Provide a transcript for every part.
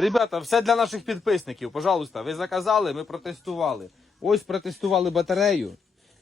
Ребята, все для наших підписників. Пожалуйста, ви заказали, ми протестували. Ось протестували батарею.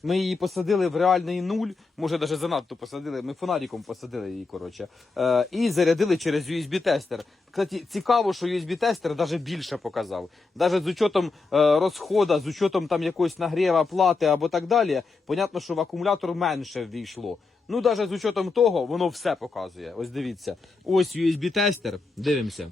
Ми її посадили в реальний нуль, може навіть занадто посадили. Ми фонариком посадили її, коротше. Е, і зарядили через USB-тестер. Кстати, цікаво, що USB-тестер навіть більше показав. Навіть з учетом е, розходу, з учетом там якоїсь нагріва плати або так далі. Понятно, що в акумулятор менше ввійшло. Ну, навіть з учетом того, воно все показує. Ось дивіться. Ось USB-тестер. Дивимося.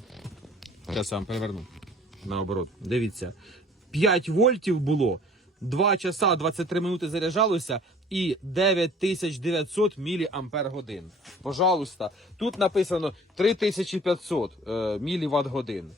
Зараз сам переверну. Наоборот, дивіться. 5 вольтів було, 2 часа 23 минути заряджалося і 9900 мАч. Пожалуйста, тут написано 3500 е, годин.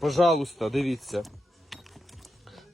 Пожалуйста, дивіться.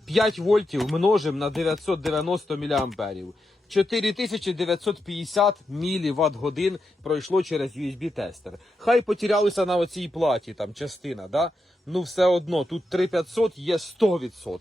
5 вольтів множимо на 990 міліамперів. 4950 міліватт годин пройшло через USB-тестер. Хай потерялися на оцій платі, там частина, да? ну все одно, тут 3500 є 100%.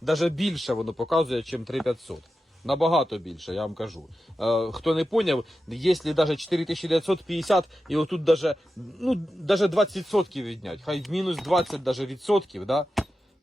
Даже більше воно показує, ніж 3500. Набагато більше, я вам кажу. Е, хто не поняв, якщо навіть 4950 і отут даже, ну, даже 20% віднять, хай мінус 20 даже відсотків, да?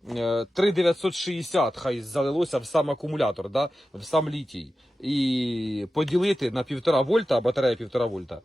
Е, 3960 хай залилося в сам акумулятор, да? в сам літій. І поділити на 1,5 вольта, батарея 1,5 вольта,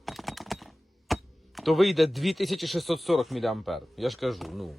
то вийде 2640 мА. Я ж кажу, ну.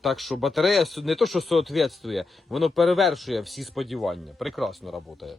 Так що батарея не то, що соответствує, воно перевершує всі сподівання. Прекрасно працює.